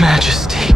Majesty.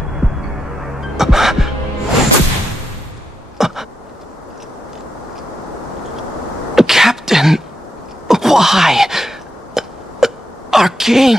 Captain, why? Our king,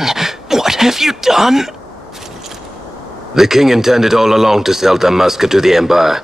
what have you done? The king intended all along to sell Dalmasca to the Empire.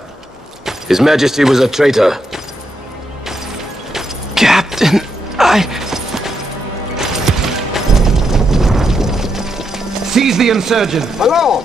His Majesty was a traitor. Captain, I... Seize the insurgent! Hello!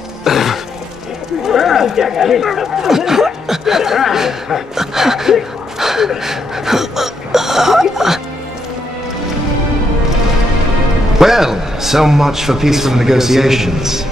Well, so much for peaceful negotiations.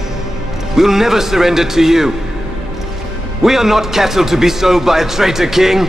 We'll never surrender to you. We are not cattle to be sold by a traitor king.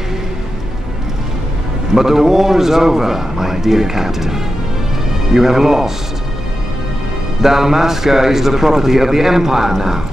But the war is over, my dear captain. You have lost. Dalmasca is the property of the Empire now.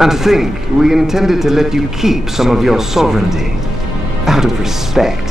And to think, we intended to let you keep some of your sovereignty, out of respect.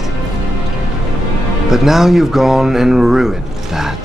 But now you've gone and ruined that.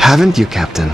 Haven't you, Captain?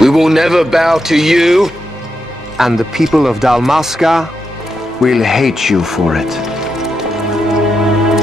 We will never bow to you. And the people of Dalmasca will hate you for it.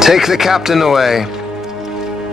Take the captain away.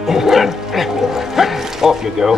Off you go.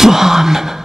Vaughn.